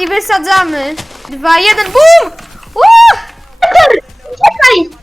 i wysadzamy. Dwa, jeden, bum! Uuu! Czekaj!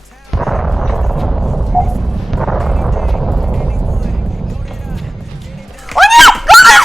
O nie! Golem!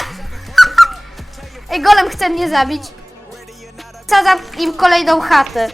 Ej, golem chce mnie zabić. Wsadzam im kolejną chatę.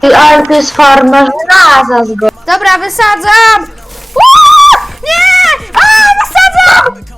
Ty, ale to jest farma żelaza z go. Dobra, wysadzam! Uuu! Nie! A, wysadzam!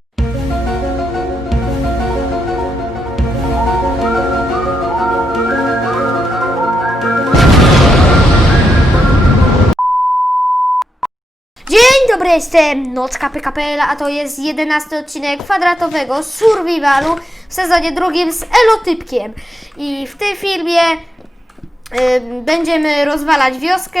Jestem Nocka PKPL, a to jest 11 odcinek kwadratowego survivalu w sezonie drugim z Elotypkiem. I w tym filmie y, będziemy rozwalać wioskę,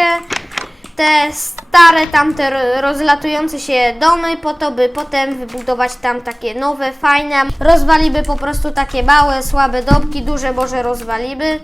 te stare, tamte ro- rozlatujące się domy, po to, by potem wybudować tam takie nowe, fajne. Rozwalimy po prostu takie małe, słabe domki, duże może rozwalimy.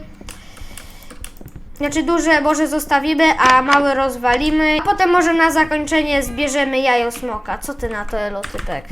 Znaczy duże może zostawimy, a małe rozwalimy. A potem może na zakończenie zbierzemy jajo smoka. Co ty na to, Elotypek?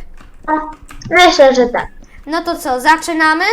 No, Myślę, że tak. No to co, zaczynamy?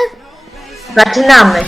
Zaczynamy.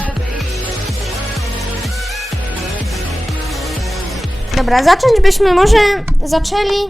Dobra, zacząć byśmy może zaczęli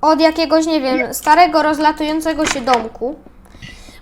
od jakiegoś, nie wiem, starego, rozlatującego się domku.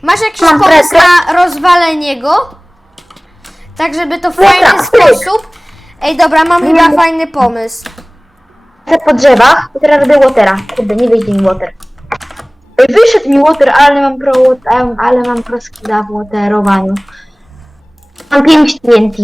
Masz jakiś pomysł na rozwalenie go? Tak, żeby to w Dobra, fajny pyk. sposób. Ej, dobra, mam Nie. chyba fajny pomysł. Te po drzewach, i teraz robię watera. Kurde, nie wyjdzie mi water. Ej, Wyszedł mi water, ale mam pro, em, ale mam pro skilla w waterowaniu. Mam 5 TNT.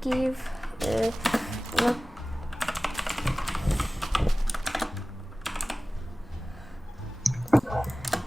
Give. Y, no.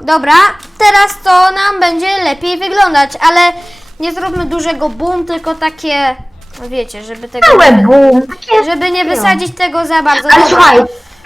Dobra, teraz to nam będzie lepiej wyglądać, ale nie zróbmy dużego boom, tylko takie, no wiecie, żeby tego, Małe boom. Takie... żeby nie wysadzić tego za bardzo. Ale słuchaj,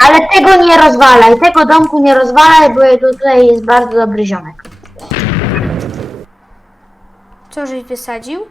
ale tego nie rozwalaj, tego domku nie rozwalaj, bo tutaj jest bardzo dobry ziomek. Co żeś wysadził?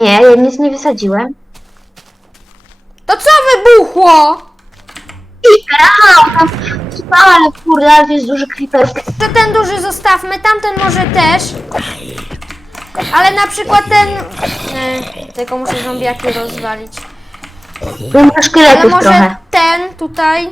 Nie, ja nic nie wysadziłem. To co wybuchło? Creeper, ale kurde, ale to jest duży creeper. To ten duży zostawmy, tamten może też. Ale na przykład ten... E, tylko muszę zombiaki rozwalić. Tu ma Ale szkieletów może trochę. ten tutaj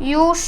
już.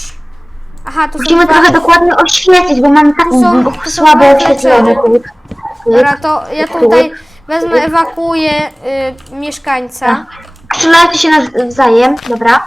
Aha, to są Musimy dwa. trochę dokładnie oświecić, bo mam tak Tu są- tu są słabo dwa tu. Dobra, to ja tutaj wezmę, ewakuuję y, mieszkańca. Strzelajcie się nawzajem, dobra?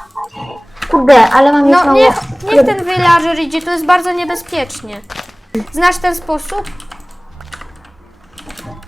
Kurde, ale mam już No mało... niech, niech ten villager idzie, to jest bardzo niebezpiecznie. Znasz ten sposób?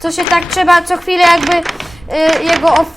Co się tak trzeba co chwilę jakby y, jego of...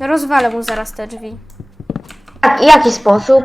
Rozwalę mu zaraz te drzwi. Jak, jaki sposób?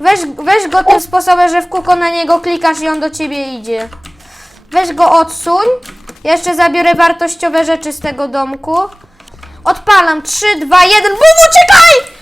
Weź, weź go tym sposobem, że w kółko na niego klikasz i on do ciebie idzie. Weź go odsuń. Jeszcze zabiorę wartościowe rzeczy z tego domku. Odpalam. 3, 2, 1. Bum, uciekaj!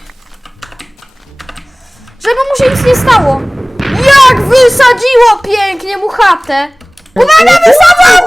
Żeby mu się nic nie stało. Jak wysadziło pięknie mu chatę. Uwaga, wysadzam!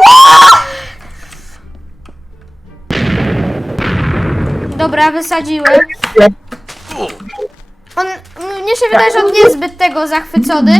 Dobra, wysadziłem. On, mnie się wydaje, że on nie jest zbyt tego zachwycony,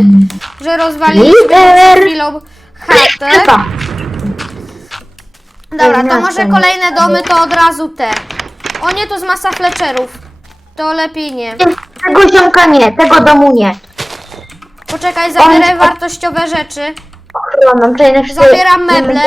że rozwaliliśmy przed chwilą chatę. Dobra, to może kolejne domy to od razu te. O nie, tu z masa fletcherów. To lepiej nie. Tego ziomka nie, tego domu nie. Poczekaj, zabierę wartościowe rzeczy. Ochroną, tutaj na przykład- Zabieram meble.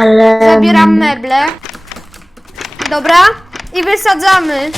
ale... Zabieram meble. Dobra, i wysadzamy.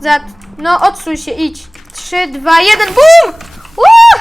Za... No, odsuń się, idź. 3, 2, 1, bum! Uuu!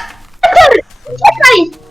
Czekaj!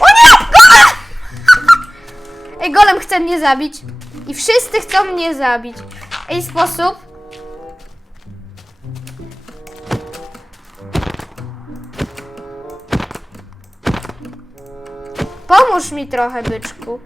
O nie! Golem! Ej, golem chce mnie zabić. I wszyscy chcą mnie zabić. Ej, sposób. Pomóż mi trochę, byczku.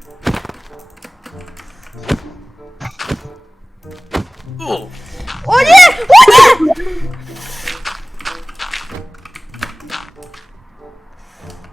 O nie! O nie!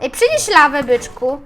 Ej, przynieś lawę, byczku.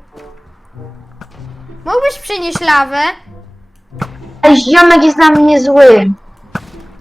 Mógłbyś przynieść lawę? Ej, ziomek jest na mnie zły.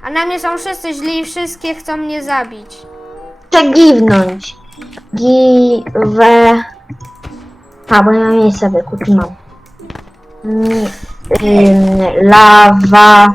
A na mnie są wszyscy źli i wszystkie chcą mnie zabić. Muszę giwnąć. Giwe... A, bo nie mam miejsca wyku, tu mam. Mm, ym, Lawa...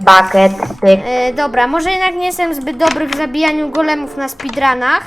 Bucket, tyk. E, dobra, może jednak nie jestem zbyt dobry w zabijaniu golemów na speedrunach.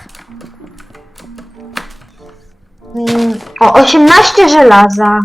Mm, O, 18 żelaza.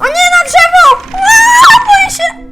O nie, na drzewo! Aaa, boję się!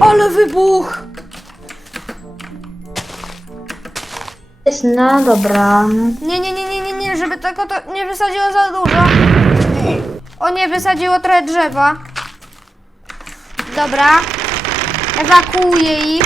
Ale wybuch! Jest, no dobra. Nie, nie, nie, nie, nie, nie, żeby tego to nie wysadziło za dużo. O nie, wysadziło trochę drzewa. Dobra. Ewakuuję ich.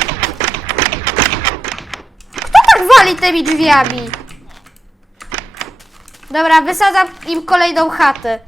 Kto tak wali tymi drzwiami? Dobra, wysadzam im kolejną chatę.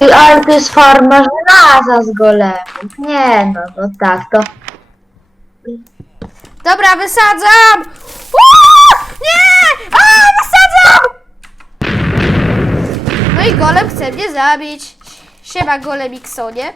I, ale to jest farma żelaza z golemów. Nie, no to tak, to... Dobra, wysadzam! Nie! A, wysadzam! No i golem chce mnie zabić. Siema golemiksonie.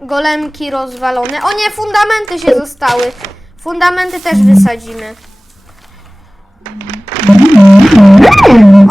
Golemki rozwalone. O nie, fundamenty się zostały. Fundamenty też wysadzimy.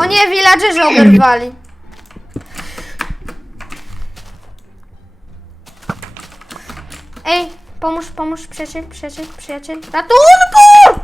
O nie, villagerzy oberwali. Ej, pomóż, pomóż, przyjaciel, przyjaciel, przyjaciel. Ratunku!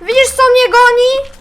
Widzisz, co mnie goni?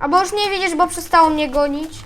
Albo już nie widzisz, bo przestało mnie gonić.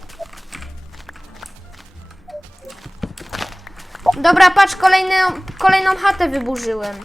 Dobra, patrz, kolejną, kolejną chatę wyburzyłem.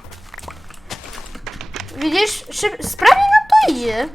Widzisz? Szyb, sprawnie nam to idzie.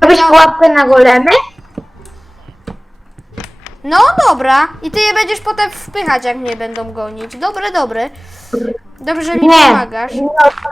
Robisz pułapkę na golemy? No dobra. I ty je będziesz potem wpychać, jak mnie będą gonić. Dobre, dobre. Dobrze, że mi Nie. pomagasz. No,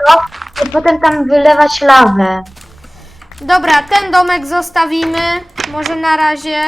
to, i potem tam wylewać lawę. Dobra, ten domek zostawimy. Może na razie.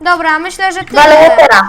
Dobra, myślę, że tyle. teraz.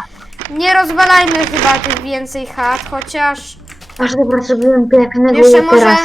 Nie rozwalajmy chyba tych więcej chat, chociaż. Aż dobra, zrobiłem pięknego Jeszcze może-.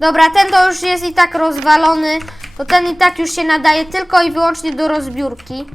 Dobra, ten to już jest i tak rozwalony. To ten i tak już się nadaje tylko i wyłącznie do rozbiórki.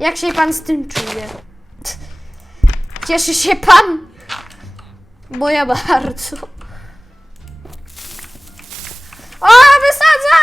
Jak się pan z tym czuje? Cieszy się pan? Bo ja bardzo. O, wysadza!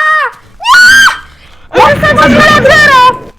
Nie! Wysadza villagera!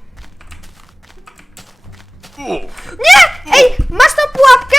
Nie! Ej, masz tą pułapkę?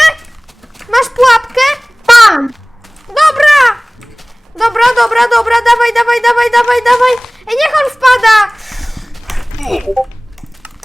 Masz pułapkę? Tam! Dobra! Dobra, dobra, dobra, dawaj, dawaj, dawaj, dawaj! Ej, niech on wpada!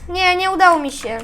Nie, nie udało mi się.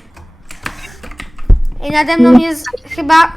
I nade mną jest chyba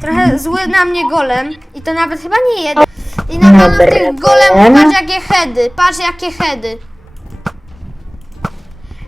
trochę zły na mnie golem. I to nawet chyba nie jeden. I na pewno Dobra, tych golem. patrz jakie heady, patrz jakie heady.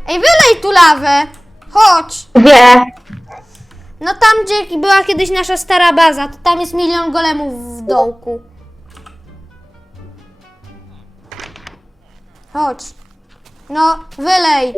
Ej, wylej tu lawę! Chodź! Wie. No tam, gdzie była kiedyś nasza stara baza, to tam jest milion golemów w dołku. Chodź. No, wylej.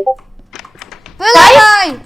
Wylej!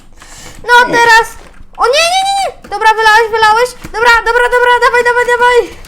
No teraz... O nie, nie, nie, nie! Dobra, wylałeś, wylałeś. Dobra, dobra, dobra, dawaj, dawaj, dawaj.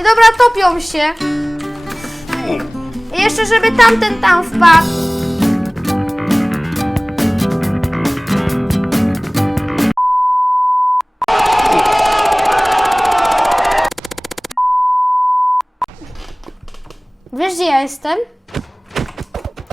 I dobra, topią się. I jeszcze, żeby tamten tam wpadł. Wiesz, gdzie ja jestem?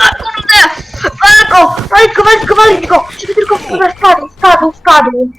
A kurde! Walko! Walić go, walić go, walić go! Żeby tylko kurde spadł, spadł, spadł.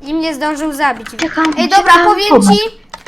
I mnie zdążył zabić. Czekam, Ej, dobra, czekam, powiem ci,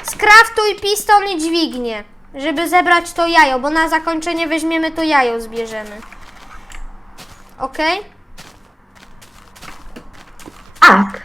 skraftuj piston i dźwignię, żeby zebrać to jajo, bo na zakończenie weźmiemy to jajo, zbierzemy. Okej? Tak.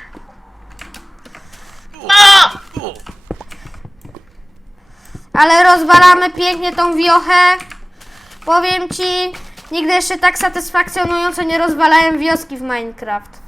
Ale rozwalamy pięknie tą wiochę. Powiem ci, nigdy jeszcze tak satysfakcjonująco nie rozwalałem wioski w Minecraft.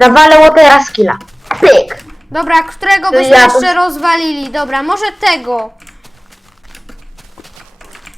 Zawalę Watera skilla. Pyk. Dobra, którego byśmy ja- jeszcze rozwalili? Dobra, może tego.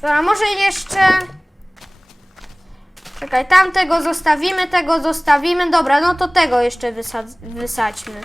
Dobra, może jeszcze... Czekaj, tamtego zostawimy, tego zostawimy. Dobra, no to tego jeszcze wysad- wysadźmy.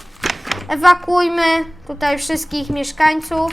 Ewakuujmy tutaj wszystkich mieszkańców.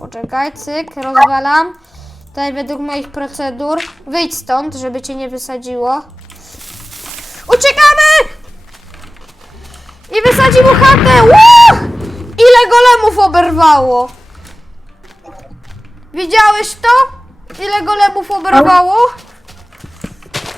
Poczekaj, cyk, rozwalam. Tutaj według moich procedur. Wyjdź stąd, żeby cię nie wysadziło. Uciekamy! I wysadzi mu chatę! Ło! Ile golemów oberwało? Widziałeś to? Ile golemów oberwało?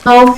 No.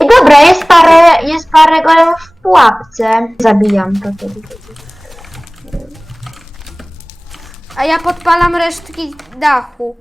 I dobra, jest parę, jest parę golemów w pułapce. Zabijam to. to. A ja podpalam resztki dachu.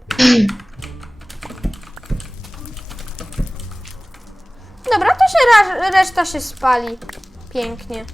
Dobra, to się reszta się spali. Pięknie.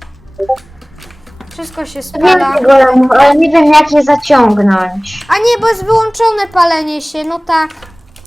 Wszystko się spala. Wiem golemów, ale nie wiem jak je zaciągnąć. A nie, bo jest wyłączone palenie się. No tak.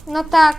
No tak.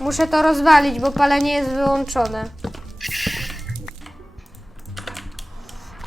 Muszę to rozwalić, bo palenie jest wyłączone.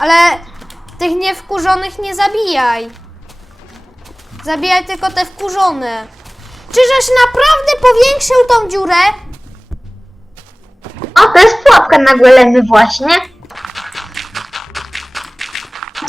Ale tych niewkurzonych nie zabijaj. Zabijaj tylko te wkurzone. Czyżeś naprawdę powiększył tą dziurę? O, to jest pułapka na golemy właśnie.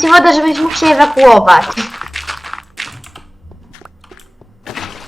Ci wodę, żebyś mógł się ewakuować.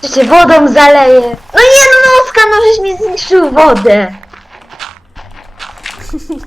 To się wodą zaleje. No nie no, Noska, no żeś mi zniszczył wodę.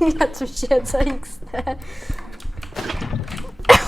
Ja tu siedzę XD.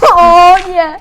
O nie!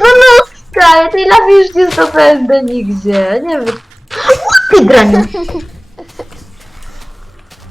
No Noska, ja tej lawy już nie zdobędę nigdzie. Nie wiem. Ty graniu.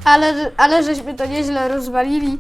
Ale, ale żeśmy to nieźle rozwalili.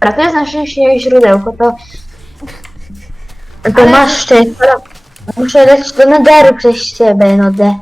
Dobra, to jest na szczęście źródełko, to... To Ale- masz szczęście. Muszę lecieć do nederu przez ciebie, no de.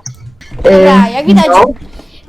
Dobra, Ym, jak widać, no.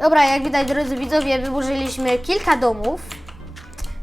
dobra, jak widać, drodzy widzowie, wyburzyliśmy kilka domów.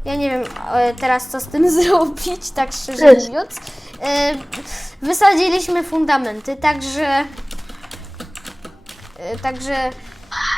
Ja nie wiem e, teraz, co z tym zrobić, tak szczerze mówiąc. E, Wysadziliśmy fundamenty, także... e, Także...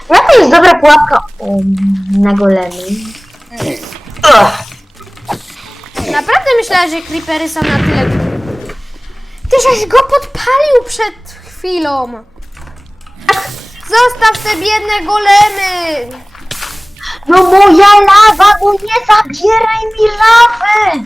Jaka jest dobra pułapka um, na golemy? Naprawdę myślałem, że creepery są na tyle... Ty żeś go podpalił przed chwilą! Zostaw te biedne golemy! No moja lawa, bo nie zabieraj mi lawy!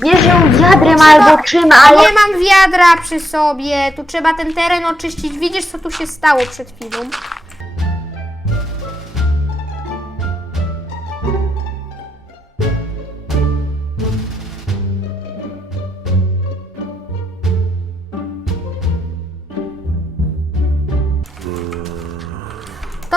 Bierz ją wiadrem albo czym, ale... Nie mam wiadra przy sobie. Tu trzeba ten teren oczyścić. Widzisz, co tu się stało przed chwilą?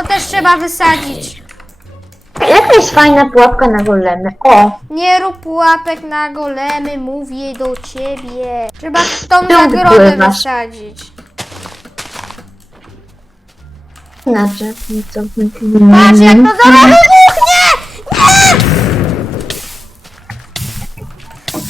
To też trzeba wysadzić. Jaka jest fajna pułapka na golemy? O! Nie rób pułapek na golemy, mówię do ciebie. Trzeba tą Ty zagrodę wpływasz. wysadzić. Znaczy, co? Patrz jak to zaraz wybuchnie! Nie!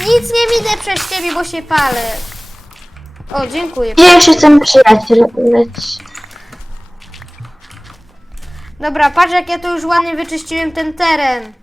Nic nie widzę przez ciebie, bo się palę. O, dziękuję. Pierwszy ten przyjaciel, leć. Dobra, patrz jak ja tu już ładnie wyczyściłem ten teren.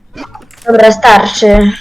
Dobra, starczy.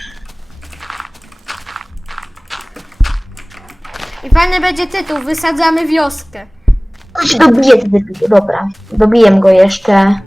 I fajny będzie tytuł, wysadzamy wioskę. Chodź dobiję ty debilu, dobra. Dobiję go jeszcze.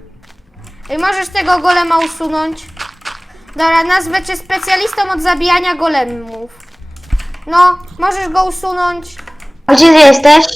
I możesz tego golema usunąć. Dobra, nazwę cię specjalistą od zabijania golemów. No, możesz go usunąć. A gdzie jesteś?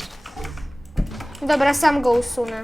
Dobra, sam go usunę.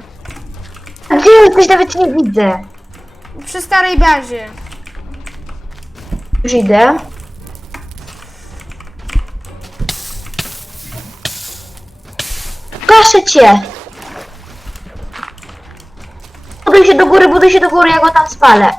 A gdzie jesteś? Nawet nie widzę. Przy starej bazie. Już idę. Proszę cię. Buduj się do góry, buduj się do góry, ja go tam spalę.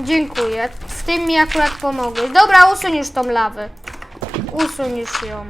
Dziękuję. W tym mi akurat pomogłeś. Dobra, usuń już tą lawę. Usuń już ją.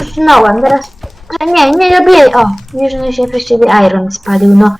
Usunąłem, teraz... Nie, nie robię... O, wiesz, że się przez ciebie iron spalił, no.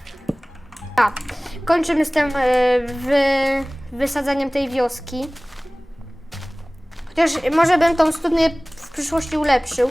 A, kończymy z tym e, wy, wysadzaniem tej wioski. Chociaż może bym tą studnię w przyszłości ulepszył,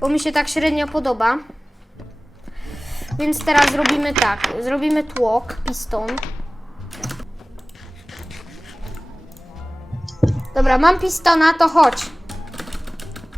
bo mi się tak średnio podoba. Więc teraz zrobimy tak. Zrobimy tłok, piston. Dobra, mam pistona, to chodź.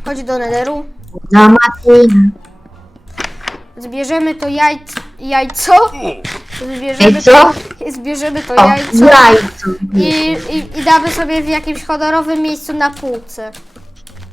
Chodź do nederu. Martina. Zbierzemy to jajc, jajco. Zbierzemy Jajco? to, zbierzemy to O, jajco. jajco. I, i, I damy sobie w jakimś honorowym miejscu na półce.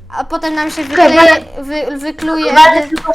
A potem nam się wykluje, wy, wykluje. Ale tylko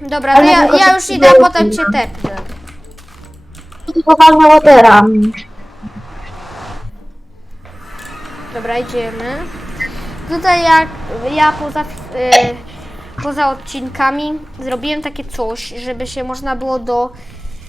Dobra, to ale ja, tylko ja już idę, potem cię tepnę. tylko walna Watera. Dobra, idziemy. Tutaj jak ja poza, y, poza odcinkami zrobiłem takie coś, żeby się można było do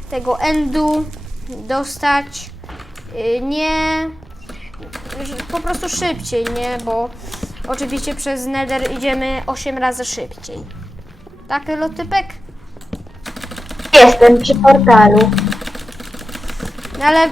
tego endu dostać y, nie po prostu szybciej, nie? Bo oczywiście przez nether idziemy 8 razy szybciej. Tak, lotypek? Jestem przy portalu. No ale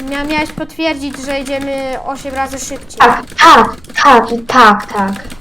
mia- miałeś potwierdzić, że idziemy 8 razy szybciej. Tak, tak, tak, tak, tak.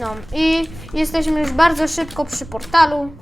No i jesteśmy już bardzo szybko przy portalu.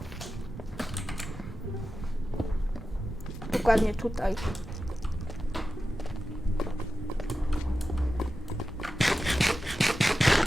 Dokładnie tutaj.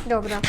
Dobra.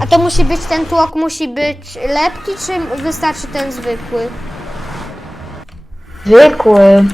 A to musi być, ten tłok musi być lepki, czy wystarczy ten zwykły? Zwykły.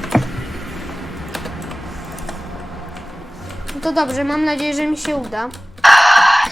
To dobrze, mam nadzieję, że mi się uda.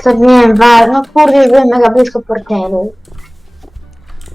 To nie wiem, wa- no kurde, już byłem mega blisko portalu.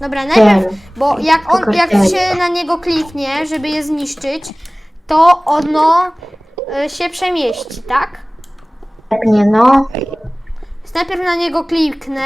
Dobra, najpierw, bo jak on, jak się na niego kliknie, żeby je zniszczyć, to ono y, się przemieści, tak? Tak nie no. Więc najpierw na niego kliknę.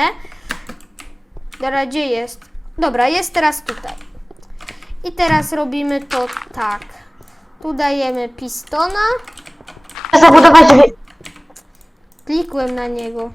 Dobra, gdzie jest? Dobra, jest teraz tutaj. I teraz robimy to tak. Tu dajemy pistona. Zabudować drzwi. Klikłem na niego.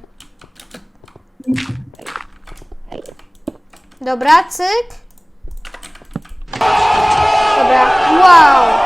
Dobra, cyk. Dobra, wow.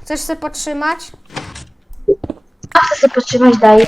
Chcesz sobie potrzymać? Chcę sobie podtrzymać, daj.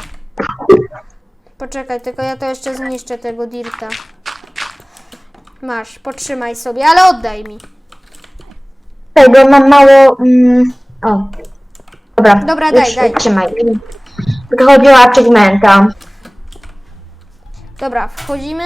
Poczekaj, tylko ja to jeszcze zniszczę tego dirta. Masz, potrzymaj sobie, ale oddaj mi. Bo mam mało... Mm, o. Dobra, Dobra, daj, daj. Trzymaj. Tylko chodzi o achievementa. Dobra, wchodzimy.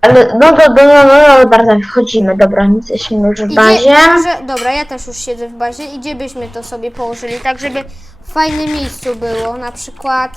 Ale, no, no, no, no, no, no, bardzo wchodzimy, dobra, nic jesteśmy już w I bazie. Może, dobra, ja też już siedzę w bazie. I gdzie byśmy to sobie położyli, tak żeby w fajnym miejscu było. Na przykład,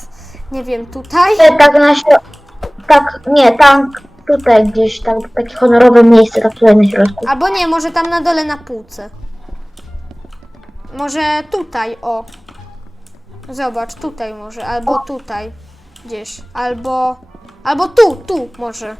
nie wiem, tutaj. E, Tak na tak, nie, tam, tutaj gdzieś, tam, takie honorowe miejsce, tak tutaj na środku. Albo nie, może tam na dole na półce. Może tutaj, o. Zobacz, tutaj może, albo tutaj. Gdzieś, albo... Albo tu, tu może.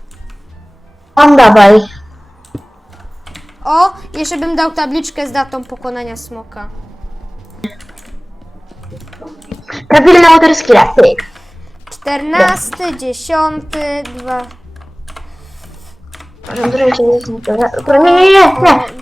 On dawaj. O, jeszcze bym dał tabliczkę z datą pokonania smoka. Prawilne waterskilla, pyk. 14, 10, 2. Nie, nie, nie, nie, nie,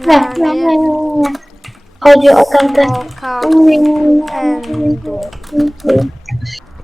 nie, nie, nie, nie. Chodzi o tamte... Endu.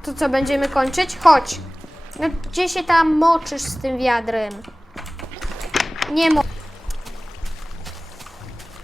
To co, będziemy kończyć? Chodź. No, gdzie się tam moczysz z tym wiadrem? Nie mo...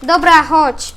Dobra, chodź.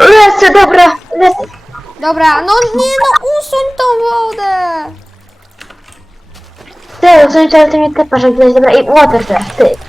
Lecę, dobra, lecę. Dobra, no nie no, usuń tą wodę. Ty, co ale ty mnie tepasz, widać, dobra, i water teraz, ty.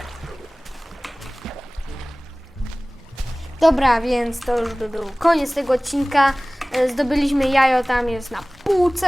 Dobra, więc to już by był koniec tego odcinka. E, Zdobyliśmy jajo, tam jest na półce.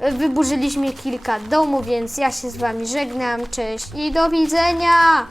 E, Wyburzyliśmy kilka domów, więc ja się z wami żegnam. Cześć i do widzenia!